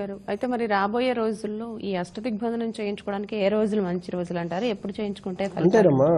గారు. అయితే మరి రాబోయే రోజుల్లో ఈ అష్టదిగ్బంధనం చేయించుకోవడానికి ఏ రోజులు మంచి రోజులు అంటారు? ఎప్పుడు చేయించుకుంటే? అంతేనమ్మా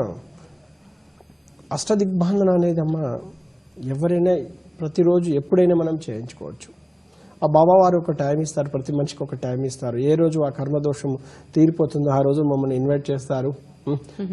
అష్టదిగ్బంధన అనేది అమ్మా ఎవరైనా ప్రతిరోజు ఎప్పుడైనా మనం చేయించుకోవచ్చు. ఆ బాబావారు ఒక టైం ఇస్తారు ప్రతి మనిషికి ఒక టైం ఇస్తారు. ఏ రోజు ఆ కర్మదోషం తీరిపోతుందో ఆ రోజు మమ్మల్ని ఇన్వైట్ చేస్తారు.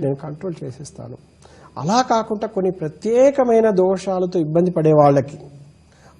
నేను కంట్రోల్ చేసేస్తాను. అలా కాకుండా కొన్ని ప్రత్యేకమైన దోషాలతో ఇబ్బంది పడే వాళ్ళకి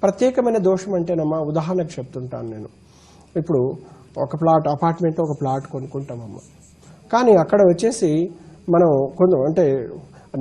ప్రత్యేకమైన దోషం అంటేనమ్మా ఉదాహరణకు చెప్తుంటాను నేను. ఇప్పుడు ఒక ప్లాట్ అపార్ట్మెంట్లో ఒక ప్లాట్ కొనుక్కుంటామమ్మా. కానీ అక్కడ వచ్చేసి మనం కొంచెం అంటే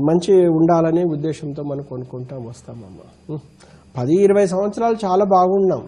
మంచి ఉండాలనే ఉద్దేశంతో మనం కొనుక్కుంటాం వస్తామమ్మా. పది ఇరవై సంవత్సరాలు చాలా బాగున్నాం.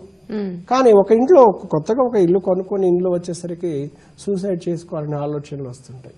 కానీ ఒక ఇంట్లో కొత్తగా ఒక ఇల్లు కొనుక్కొని ఇంట్లో వచ్చేసరికి సూసైడ్ చేసుకోవాలనే ఆలోచనలు వస్తుంటాయి.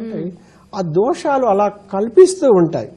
అంటే ఆ దోషాలు అలా కల్పిస్తూ ఉంటాయి.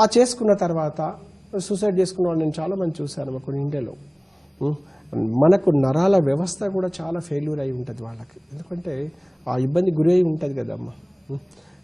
ఆ చేసుకున్న తర్వాత సూసైడ్ చేసుకున్న వాళ్ళు నేను చాలా మంది చూశాను కొన్ని ఇండియాలో. మనకు నరాల వ్యవస్థ కూడా చాలా ఫెయిల్యూర్ అయి ఉంటుంది వాళ్ళకి. ఎందుకంటే ఆ ఇబ్బంది గురి అయి ఉంటుంది కదమ్మా.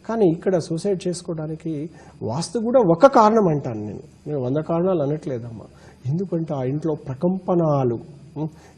కానీ ఇక్కడ సూసైడ్ చేసుకోవడానికి వాస్తు కూడా ఒక కారణం అంటాను నేను. నేను వంద కారణాలు అనట్లేదమ్మా. ఎందుకంటే ఆ ఇంట్లో ప్రకంపనాలు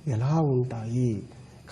ఎలా ఉంటాయి?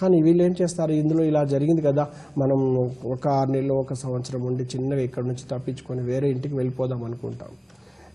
కానీ వీళ్ళు ఏం చేస్తారు? ఇందులో ఇలా జరిగింది కదా మనం ఒక ఆరు నెలలో ఒక సంవత్సరం ఉండి చిన్నగా ఇక్కడ నుంచి తప్పించుకొని వేరే ఇంటికి వెళ్ళిపోదాం అనుకుంటాం.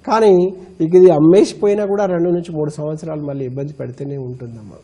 కానీ ఇక ఇది అమ్మేసిపోయినా కూడా రెండు నుంచి మూడు సంవత్సరాలు మళ్ళీ ఇబ్బంది పెడితేనే ఉంటుందమ్మా.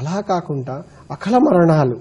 అలా కాకుండా అకల మరణాలు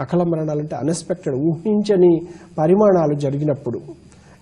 అకల మరణాలు అంటే అన్ఎక్స్పెక్టెడ్ ఊహించని పరిమాణాలు జరిగినప్పుడు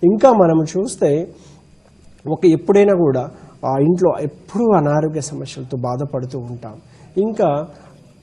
ఇంకా మనం చూస్తే ఒక ఎప్పుడైనా కూడా ఆ ఇంట్లో ఎప్పుడూ అనారోగ్య సమస్యలతో బాధపడుతూ ఉంటాం. ఇంకా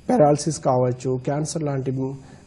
పెరాలసిస్ కావచ్చు క్యాన్సర్ లాంటి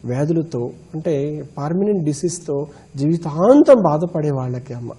వ్యాధులతో అంటే పర్మనెంట్ డిసీజ్తో జీవితాంతం బాధపడే వాళ్ళకి అమ్మ.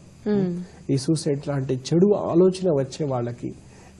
ఈ సూసైడ్ లాంటి చెడు ఆలోచన వచ్చే వాళ్ళకి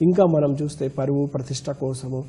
ఇంకా మనం చూస్తే పరువు ప్రతిష్ట కోసము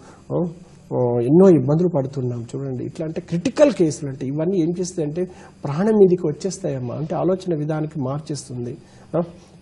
ఎన్నో ఇబ్బందులు పడుతున్నాం. చూడండి ఇట్లా అంటే క్రిటికల్ కేసులు అంటే ఇవన్నీ ఏం చేస్తాయి అంటే ప్రాణం మీదకి వచ్చేస్తాయమ్మా. అంటే ఆలోచన విధానానికి మార్చేస్తుంది.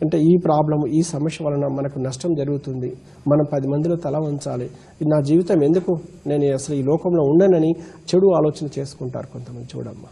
అంటే ఈ ప్రాబ్లం ఈ సమస్య వలన మనకు నష్టం జరుగుతుంది. మనం పది మందిలో తల వంచాలి. నా జీవితం ఎందుకు నేను అసలు ఈ లోకంలో ఉండనని చెడు ఆలోచన చేసుకుంటారు కొంతమంది చూడమ్మా.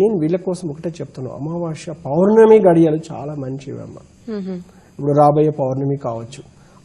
నేను వీళ్ళ కోసం ఒకటే చెప్తున్నాను అమావాస్య పౌర్ణమి గడియలు చాలా మంచివి అమ్మ ఇప్పుడు రాబోయే పౌర్ణమి కావచ్చు.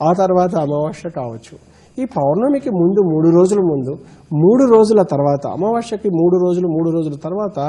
ఆ తర్వాత అమావాస్య కావచ్చు. ఈ పౌర్ణమికి ముందు మూడు రోజుల ముందు మూడు రోజుల తర్వాత అమావాస్యకి మూడు రోజులు మూడు రోజుల తర్వాత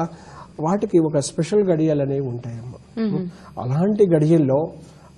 వాటికి ఒక స్పెషల్ గడియలు అనేవి ఉంటాయమ్మ. అలాంటి గడియల్లో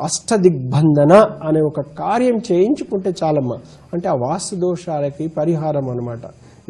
అష్టదిగ్బంధన అనే ఒక కార్యం చేయించుకుంటే చాలమ్మా. అంటే ఆ వాస్తు దోషాలకి పరిహారం అన్నమాట.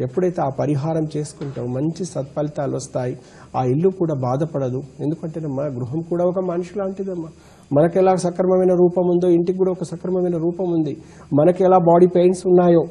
ఎప్పుడైతే ఆ పరిహారం చేసుకుంటామో మంచి సత్ఫలితాలు వస్తాయి. ఆ ఇల్లు కూడా బాధపడదు. ఎందుకంటేనమ్మా గృహం కూడా ఒక మనిషి లాంటిదమ్మా మనకి ఎలా సక్రమమైన రూపం ఉందో ఇంటికి కూడా ఒక సక్రమమైన రూపం ఉంది. మనకి ఎలా బాడీ పెయిన్స్ ఉన్నాయో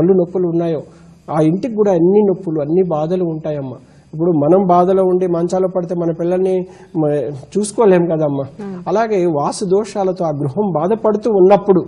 ఒళ్ళు నొప్పులు ఉన్నాయో ఆ ఇంటికి కూడా అన్ని నొప్పులు అన్ని బాధలు ఉంటాయమ్మా. ఇప్పుడు మనం బాధలో ఉండి మంచాలో పడితే మన పిల్లల్ని చూసుకోలేం కదమ్మా. అలాగే వాసు దోషాలతో ఆ గృహం బాధపడుతూ ఉన్నప్పుడు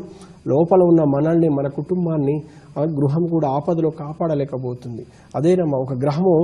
లోపల ఉన్న మనల్ని మన కుటుంబాన్ని ఆ గృహం కూడా ఆపదలో కాపాడలేకపోతుంది. అదేనమ్మా ఒక గ్రహము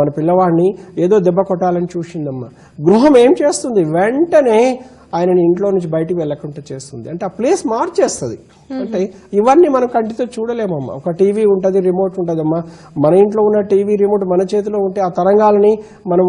మన పిల్లవాడిని ఏదో దెబ్బ కొట్టాలని చూసిందమ్మా. గృహం ఏం చేస్తుంది? వెంటనే ఆయనని ఇంట్లో నుంచి బయటికి వెళ్ళకుండా చేస్తుంది. అంటే ఆ ప్లేస్ మార్చేస్తుంది. అంటే ఇవన్నీ మనం కంటితో చూడలేమమ్మా. ఒక టీవీ ఉంటుంది రిమోట్ ఉంటుందమ్మా. మన ఇంట్లో ఉన్న టీవీ రిమోట్ మన చేతిలో ఉంటే ఆ తరంగాలని మనం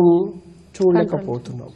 చూడలేకపోతున్నాం.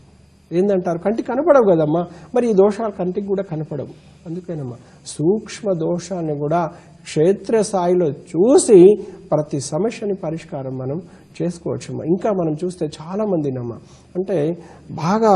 ఏందంటారు? కంటికి కనపడవు కదమ్మా. మరి ఈ దోషాలు కంటికి కూడా కనపడవు. అందుకేనమ్మా సూక్ష్మ దోషాన్ని కూడా క్షేత్ర స్థాయిలో చూసి ప్రతి సమస్యని పరిష్కారం మనం చేసుకోవచ్చమ్మా ఇంకా మనం చూస్తే చాలామందినమ్మా అంటే బాగా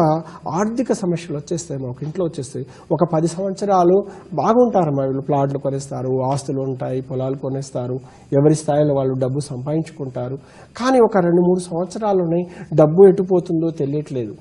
ఆర్థిక సమస్యలు వచ్చేస్తాయమ్మా ఒక ఇంట్లో వచ్చేస్తాయి. ఒక పది సంవత్సరాలు బాగుంటారమ్మా వీళ్ళు. ప్లాట్లు కొనేస్తారు ఆస్తులు ఉంటాయి పొలాలు కొనేస్తారు. ఎవరి స్థాయిలో వాళ్ళు డబ్బు సంపాదించుకుంటారు. కానీ ఒక రెండు మూడు సంవత్సరాల్లోనే డబ్బు ఎటుపోతుందో తెలియట్లేదు.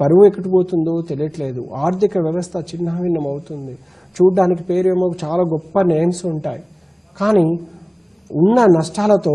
పరువు ఎక్కడిపోతుందో తెలియట్లేదు. ఆర్థిక వ్యవస్థ చిన్నభిన్నం అవుతుంది. చూడ్డానికి పేరేమో చాలా గొప్ప నేమ్స్ ఉంటాయి. కానీ ఉన్న నష్టాలతో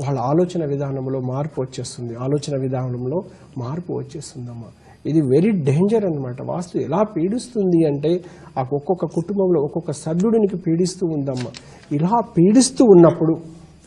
వాళ్ళ ఆలోచన విధానంలో మార్పు వచ్చేస్తుంది. ఆలోచన విధానంలో మార్పు వచ్చేస్తుందమ్మా. ఇది వెరీ డేంజర్ అన్నమాట. వాస్తు ఎలా పీడిస్తుంది అంటే ఆ ఒక్కొక్క కుటుంబంలో ఒక్కొక్క సభ్యుడినికి పీడిస్తూ ఉందమ్మా. ఇలా పీడిస్తూ ఉన్నప్పుడు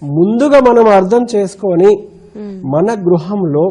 ముందుగా మనం అర్థం చేసుకొని మన గృహంలో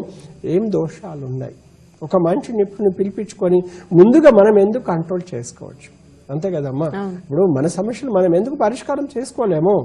ఏం దోషాలు ఉన్నాయి ఒక మంచి నిపుణుని పిలిపించుకొని ముందుగా మనం ఎందుకు కంట్రోల్ చేసుకోవచ్చు? అంతే కదమ్మా? ఇప్పుడు మన సమస్యలు మనం ఎందుకు పరిష్కారం చేసుకోలేమో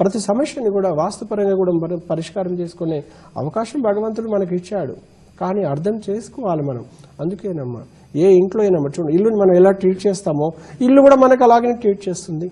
ప్రతి సమస్యని కూడా వాస్తుపరంగా కూడా మనం పరిష్కారం చేసుకునే అవకాశం భగవంతుడు మనకి ఇచ్చాడు. కానీ అర్థం చేసుకోవాలి మనం. అందుకేనమ్మా ఏ ఇంట్లో అయినమ్మా చూడండి ఇల్లుని మనం ఎలా ట్రీట్ చేస్తామో ఇల్లు కూడా మనకు అలాగనే ట్రీట్ చేస్తుంది.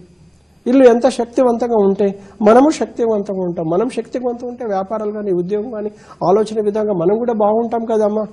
ఇల్లు ఎంత శక్తివంతంగా ఉంటే మనము శక్తివంతంగా ఉంటాం. మనం శక్తివంతం ఉంటే వ్యాపారాలు కానీ ఉద్యోగం కానీ ఆలోచన విధంగా మనం కూడా బాగుంటాం కదమ్మా.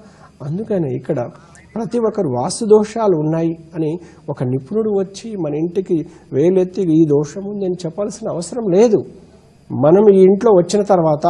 అందుకని ఇక్కడ ప్రతి ఒక్కరు వాస్తు దోషాలు ఉన్నాయి అని ఒక నిపుణుడు వచ్చి మన ఇంటికి వేలెత్తి ఈ దోషం ఉంది అని చెప్పాల్సిన అవసరం లేదు. మనం ఈ ఇంట్లో వచ్చిన తర్వాత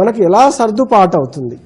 మనకు ఎలా సర్దుబాటు అవుతుంది?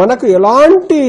మనకు ఎలాంటి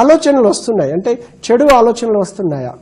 ఆలోచనలు వస్తున్నాయి? అంటే చెడు ఆలోచనలు వస్తున్నాయా?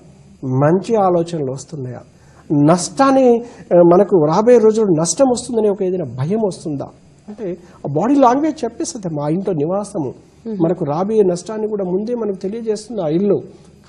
మంచి ఆలోచనలు వస్తున్నాయా? నష్టాన్ని మనకు రాబోయే రోజులు నష్టం వస్తుందని ఒక ఏదైనా భయం వస్తుందా? అంటే ఆ బాడీ లాంగ్వేజ్ చెప్పేస్తుంది మా ఇంట్లో నివాసము. మనకు రాబోయే నష్టాన్ని కూడా ముందే మనకు తెలియజేస్తుంది ఆ ఇల్లు.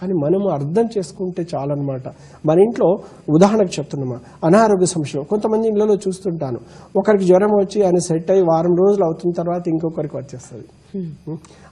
కానీ మనము అర్థం చేసుకుంటే చాలన్నమాట. మన ఇంట్లో ఉదాహరణకు చెప్తున్నామా అనారోగ్య సమస్యలు కొంతమంది ఇళ్ళలో చూస్తుంటాను. ఒకరికి జ్వరం వచ్చి ఆయన సెట్ అయ్యి వారం రోజులు అవుతున్న తర్వాత ఇంకొకరికి వచ్చేస్తుంది.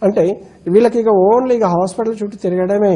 అంటే వీళ్ళకి ఇక ఓన్లీ ఇక హాస్పిటల్ చుట్టూ తిరగడమే.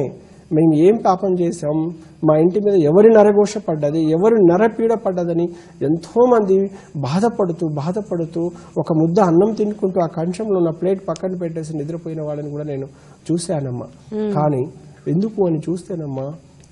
మేము ఏం పాపం చేసాం మా ఇంటి మీద ఎవరి నరఘోష పడ్డది? ఎవరి నరపీడ పడ్డదని ఎంతో మంది బాధపడుతూ బాధపడుతూ ఒక ముద్ద అన్నం తినుకుంటూ ఆ కంచంలో ఉన్న ప్లేట్ పక్కన పెట్టేసి నిద్రపోయిన వాళ్ళని కూడా నేను చూశానమ్మా. కానీ ఎందుకు అని చూస్తేనమ్మా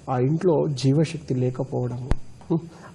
ఆ ఇంట్లో జీవశక్తి లేకపోవడము.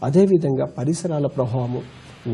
అదేవిధంగా పరిసరాల ప్రభావము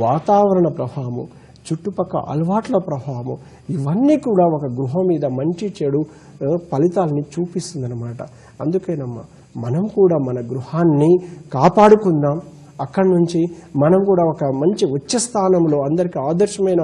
వాతావరణ ప్రభావము చుట్టుపక్కల అలవాట్ల ప్రభావము ఇవన్నీ కూడా ఒక గృహం మీద మంచి చెడు ఆ, ఫలితాలని చూపిస్తుందన్నమాట. అందుకేనమ్మా మనం కూడా మన గృహాన్ని కాపాడుకుందాం. అక్కడి నుంచి మనం కూడా ఒక మంచి ఉచ్చ స్థానంలో అందరికీ ఆదర్శమైన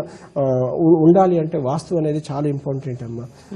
ఉండాలి అంటే వాస్తు అనేది చాలా ఇంపార్టెంట్ అమ్మా.